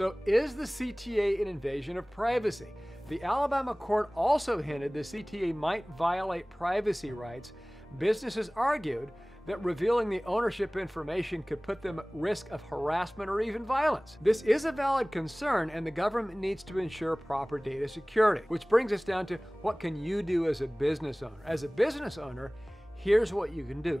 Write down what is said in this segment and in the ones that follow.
So, is the CTA an invasion of privacy? The Alabama court also hinted the CTA might violate privacy rights. Businesses argued that revealing the ownership information could put them at risk of harassment or even violence. This is a valid concern, and the government needs to ensure proper data security. Which brings us down to what can you do as a business owner? As a business owner, here's what you can do.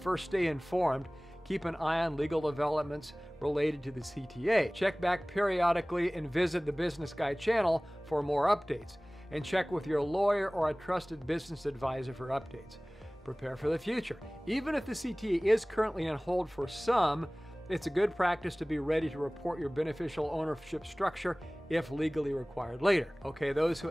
First, stay informed. Keep an eye on legal developments related to the CTA. Check back periodically and visit the Business Guy channel for more updates. And check with your lawyer or a trusted business advisor for updates. Prepare for the future. Even if the CTA is currently on hold for some, it's a good practice to be ready to report your beneficial ownership structure if legally required later. Okay, those who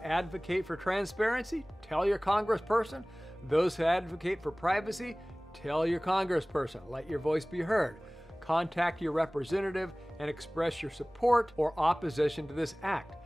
advocate for transparency, tell your congressperson. Those who advocate for privacy, tell your congressperson. Let your voice be heard. Contact your representative and express your support or opposition to this act.